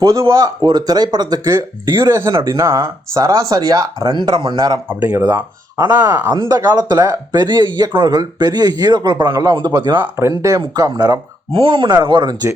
பொதுவாக ஒரு திரைப்படத்துக்கு டியூரேஷன் அப்படின்னா சராசரியாக ரெண்டரை மணி நேரம் அப்படிங்கிறது தான் ஆனால் அந்த காலத்தில் பெரிய இயக்குனர்கள் பெரிய ஹீரோக்கள் படங்கள்லாம் வந்து பார்த்திங்கன்னா ரெண்டே முக்கால் மணி நேரம் மூணு மணி நேரம் கூட இருந்துச்சு.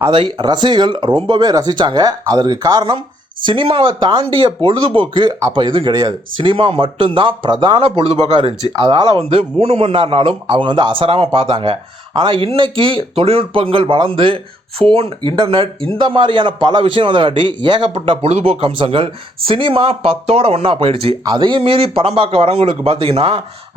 அதை ரசிகர்கள் ரொம்பவே ரசித்தாங்க அதற்கு காரணம் சினிமாவை தாண்டிய பொழுதுபோக்கு அப்போ எதுவும் கிடையாது. சினிமா மட்டும்தான் பிரதான பொழுதுபோக்காக இருந்துச்சு. அதனால் வந்து மூணு மணி நேரம்னாலும் அவங்க வந்து அசராமல் பார்த்தாங்க. ஆனால் இன்றைக்கி தொழில்நுட்பங்கள் வளர்ந்து ஃபோன் இன்டர்நெட் இந்த மாதிரியான பல விஷயம் வந்தாட்டி ஏகப்பட்ட பொழுதுபோக்கு அம்சங்கள் சினிமா பத்தோட ஒன்றா போயிடுச்சு. அதையும் மீறி படம் பார்க்க வரவங்களுக்கு பார்த்தீங்கன்னா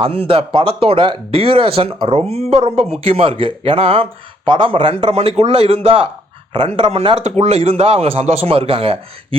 அந்த படத்தோட டியூரேஷன் ரொம்ப ரொம்ப முக்கியமாக இருக்குது ஏன்னா படம் ரெண்டரை மணிக்குள்ளே இருந்தால் ரெண்டரை மணி நேரத்துக்குள்ளே இருந்தால் அவங்க சந்தோஷமாக இருக்காங்க.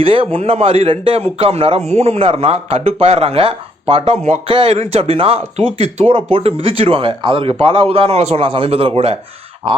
இதே முன்ன மாதிரி ரெண்டே முக்கால் மணி நேரம் மூணு மணி நேரம்னா கடுப்பாயிடுறாங்க. படம் மொக்கையாக இருந்துச்சு அப்படின்னா தூக்கி தூர போட்டு மிதிச்சிடுவாங்க அதற்கு பல உதாரணங்களை சொல்லலாம் சமீபத்தில் கூட.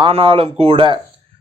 ஆனாலும் கூட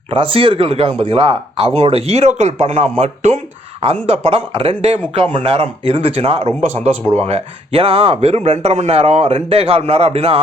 ரசிகர்கள் இருக்காங்க பார்த்தீங்களா அவங்களோட ஹீரோக்கள் படம்னா மட்டும் அந்த படம் ரெண்டே முக்கால் மணி நேரம் இருந்துச்சுன்னா ரொம்ப சந்தோஷப்படுவாங்க. ஏன்னா வெறும் ரெண்டரை மணி நேரம் ரெண்டே கால் மணி நேரம் அப்படின்னா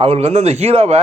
அவங்களுக்கு வந்து அந்த ஹீரோவை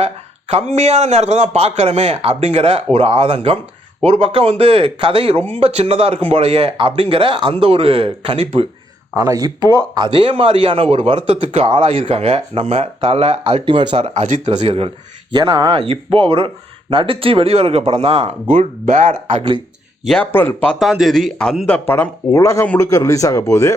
கம்மியான நேரத்தில் தான் பார்க்குறமே அப்படிங்கிற ஒரு ஆதங்கம் ஒரு பக்கம் வந்து கதை ரொம்ப சின்னதாக இருக்கும் போலயே அப்படிங்கிற அந்த ஒரு கணிப்பு. ஆனால் இப்போது அதே மாதிரியான ஒரு வருத்தத்துக்கு ஆளாகியிருக்காங்க நம்ம தலை அல்டிமேட் சார் அஜித் ரசிகர்கள். ஏன்னா இப்போ அவர் நடித்து வெளிவருகிற படம் தான் குட் பேட் அக்லி ஏப்ரல் பத்தாம் தேதி அந்த படம் உலகம் முழுக்க ரிலீஸ் ஆக போகுது.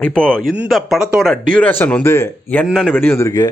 இப்போது இந்த படத்தோட டியூரேஷன் வந்து என்னன்னு வெளிவந்திருக்கு.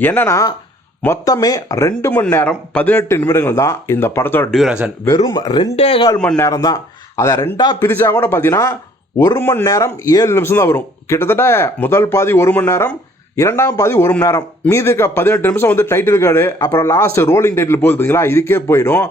வந்திருக்கு மொத்தமே ரெண்டு மணி நேரம் பதினெட்டு நிமிடங்கள் தான் இந்த படத்தோட டியூரேஷன் வெறும் ரெண்டே கால் மணி நேரம் தான். அதை ரெண்டாக பிரித்தா கூட பார்த்தீங்கன்னா ஒரு மணி நேரம் ஏழு நிமிஷம் தான் வரும். கிட்டத்தட்ட முதல் பாதி ஒரு மணி நேரம் இரண்டாம் பாதி ஒரு மணி நேரம். மீதி இருக்க பதினெட்டு நிமிஷம் வந்து டைட்டில் கார்டு அப்புறம் லாஸ்ட் ரோலிங் டைட்டில் போகுது பார்த்தீங்களா இதுக்கே போயிடும்.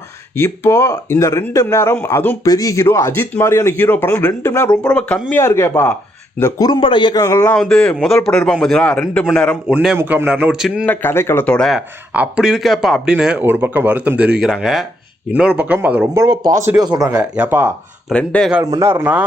இப்போது இந்த ரெண்டு மணி நேரம் அதுவும் பெரிய ஹீரோ அஜித் மாதிரியான ஹீரோ படங்கள் ரெண்டு மணி நேரம் ரொம்ப ரொம்ப கம்மியாக இருக்கேப்பா. இந்த குறும்பட இயக்கங்கள்லாம் வந்து முதல் படம் இருப்பாங்க பார்த்தீங்களா ரெண்டு மணி நேரம் ஒன்றே முக்கால் மணி நேரம்னு ஒரு சின்ன கதைக்களத்தோட அப்படி இருக்கேப்பா அப்படின்னு ஒரு பக்கம் வருத்தம் தெரிவிக்கிறாங்க. இன்னொரு பக்கம் அதை ரொம்ப ரொம்ப பாசிட்டிவாக சொல்கிறாங்க ஏப்பா ரெண்டே கால் மணி நேரம்னா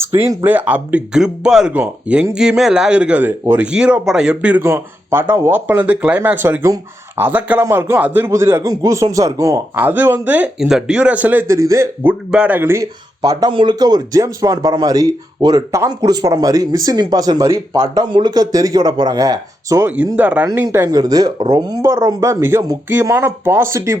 ஸ்க்ரீன் ப்ளே அப்படி கிரிப்பாக இருக்கும். எங்கேயுமே லேக் இருக்காது. ஒரு ஹீரோ படம் எப்படி இருக்கும்? படம் ஓப்பன்லேருந்து கிளைமேக்ஸ் வரைக்கும் அதக்கலமாக இருக்கும் அதிர்புதிரியாக இருக்கும் கூசம்ஸாக இருக்கும். அது வந்து இந்த டியூரேஷன்லேயே தெரியுது. குட் பேட் அகலி படம் முழுக்க ஒரு ஜேம்ஸ் பாண்ட் படம் மாதிரி ஒரு டாம் குரூஸ் படம் மாதிரி மிஸ்ஸின் இம்பாசன் மாதிரி படம் முழுக்க தெறிக்க விட போகிறாங்க ஸோ இந்த ரன்னிங் டைம்ங்கிறது ரொம்ப ரொம்ப மிக முக்கியமான பாசிட்டிவ்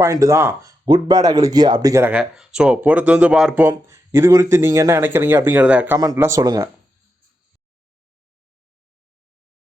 பாயிண்ட் தான். குட் பேட் அகலுக்கு அப்படிங்கிறாங்க. ஸோ பொறுத்து வந்து பார்ப்போம். இது குறித்து நீங்கள் என்ன நினைக்கிறீங்க அப்படிங்கிறத கமெண்ட்டில் சொல்லுங்கள்